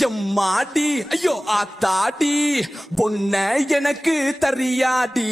எம்மாடி? ஐயோ ஆத்தாடி. பொண்ண எனக்கு தரியாடி.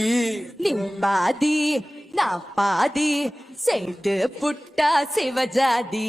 நிம்பாதி நான் பாதி சேர்த்து புட்டா சிவஜாதி.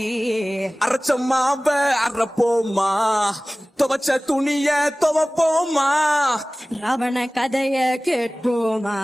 அரைச்ச மாவ அரைப்போமா? துவச்ச துணிய துவப்போமா? ராவண கதைய கேட்போமா?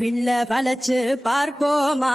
வில்ல வளைச்சு பார்ப்போமா?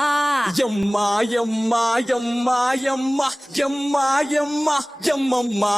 எம்மா எம்மா எம்மா எம்மா எம்மா எம்மா எம்மம்மா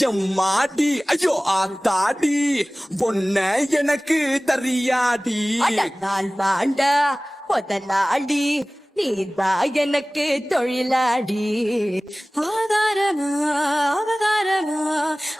எம்மாடி ஐயோ ஆத்தாடி. பொண்ண எனக்கு தரியாடி. நான் வாண்டா முதலாளி நீதா எனக்கு தொழிலாடி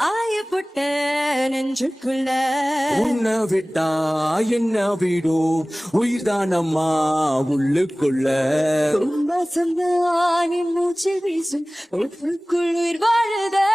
ஆயப்பட்ட நெஞ்சுக்குள்ள. உன்னை விட்டா என்ன விடும்? உயிர்தானம்மா உள்ளுக்குள்ள. ரொம்ப சந்தானி மூச்சு வீசும். உயிர் வாழுதே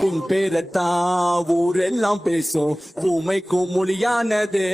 உன் பேரத்தான் ஊரெல்லாம் பேசும். ஊமைக்கும் மொழியானதே.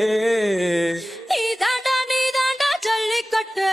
நீ தாண்டா நீ தாண்டா ஜல்லிக்கட்டு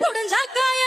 முடிஞ்சாக்கா என்ன முட்டை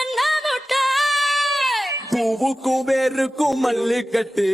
பூவுக்கும் வேருக்கும் மல்லிக்கட்டு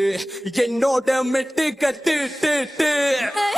என்னோட மெட்டு கட்டு ட்டு, ட்டு.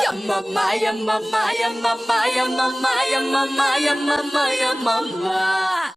எம்மம்மா எம்மம்மா எம்மம்மா எம்மம்மா எம்மம்மா எம்மம்மா எம்மம்மா